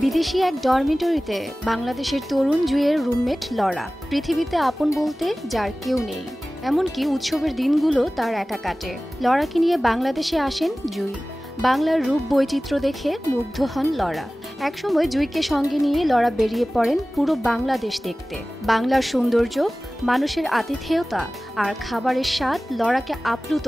বিদেশি এক ডরমিটরিতে বাংলাদেশের তরুণ জুয়ের রুমমেট লরা। পৃথিবীতে আপন বলতে যার কেউ নেই। এমনকি উৎসবের দিনগুলো তার একা কাটে। লরাকে নিয়ে বাংলাদেশে আসেন জুই। বাংলার রূপ বৈচিত্র্য দেখে মুগ্ধ হন লরা। একসময় জুইকে সঙ্গে নিয়ে লরা বেরিয়ে পড়েন পুরো বাংলাদেশ দেখতে। বাংলার সৌন্দর্য, মানুষের আতিথেয়তা আর খাবারের স্বাদ লরাকে আপ্লুত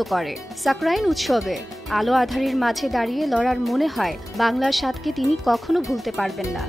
করে। সাকরাইন উৎসবে আলো আধারের মাঝে দাঁড়িয়ে লড়ার মনে হয় বাংলার স্বাদকে তিনি কখনো ভুলতে পারবেন না।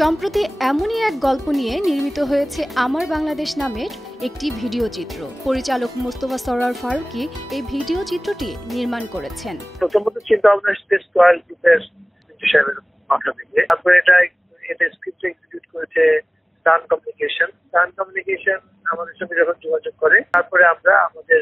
সম্প্রতি এমনই এক গল্প নিয়ে নির্মিত হয়েছে আমার বাংলাদেশ নামের একটি ভিডিও চিত্র পরিচালক মোস্তফা সরার ফারুকি এই ভিডিও চিত্রটি নির্মাণ করেছেন। প্রথমত চিন্তা ভাবনা এসেছে মাথা থেকে। তারপরে এটা এটা স্ক্রিপ্ট এক্সিকিউট করেছে টান কমিউনিকেশন টান কমিউনিকেশন আমাদের যখন যোগাযোগ করে। তারপরে আমরা আমাদের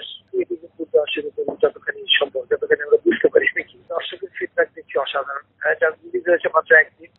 যতখানি সম্ভব, যতখানি আমরা বুঝতে পারি দর্শকের ফিডব্যাক দিচ্ছি অসাধারণ। রিলিজ হয়েছে মাত্র একদিন।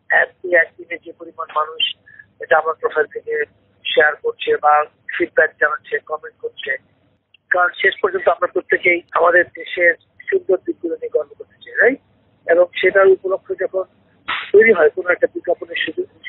একদিন যে পরিমাণ মানুষ এটা আমার প্রোফাইল থেকে শেয়ার করছে বা ফিডব্যাক জানাচ্ছে কমেন্ট করছে। কারণ শেষ পর্যন্ত আমরা প্রত্যেকেই আমাদের দেশের সুন্দর দিকগুলো নিয়ে গর্ব করতে চাই এবং সেটার উপলক্ষ যখন তৈরি হয় কোনো একটা বিজ্ঞাপনের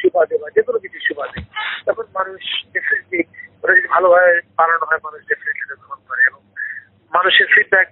সুবাদে বা যে কোনো কিছু সুবাদে তখন মানুষ ডেফিনেটলি ওটা যদি ভালোভাবে বানানো হয়, মানুষ করে এবং মানুষের ফিডব্যাক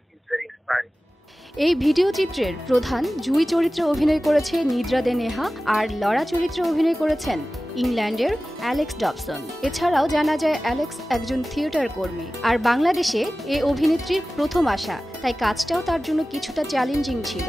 এই ভিডিও চিত্রের প্রধান জুই চরিত্রে অভিনয় করেছে নিদ্রা দে নেহা আর লড়া চরিত্রে অভিনয় করেছেন ইংল্যান্ডের অ্যালেক্স ডবসন। এছাড়াও জানা যায় অ্যালেক্স একজন থিয়েটার কর্মী। আর বাংলাদেশে এ অভিনেত্রীর প্রথম আশা, তাই কাজটাও তার জন্য কিছুটা চ্যালেঞ্জিং ছিল।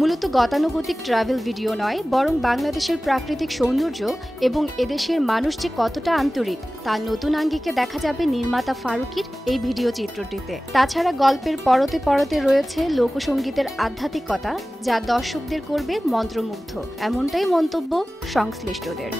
মূলত গতানুগতিক ট্রাভেল ভিডিও নয়, বরং বাংলাদেশের প্রাকৃতিক সৌন্দর্য এবং এদেশের মানুষ যে কতটা আন্তরিক, তার নতুন আঙ্গিকে দেখা যাবে নির্মাতা ফারুকির এই ভিডিও চিত্রটিতে। তাছাড়া গল্পের পরতে পরতে রয়েছে লোকসঙ্গীতের আধ্যাত্মিকতা, যা দর্শকদের করবে মন্ত্রমুগ্ধ। এমনটাই মন্তব্য সংশ্লিষ্টদের।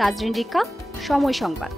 তাজরিন রিকা সময় সংবাদ।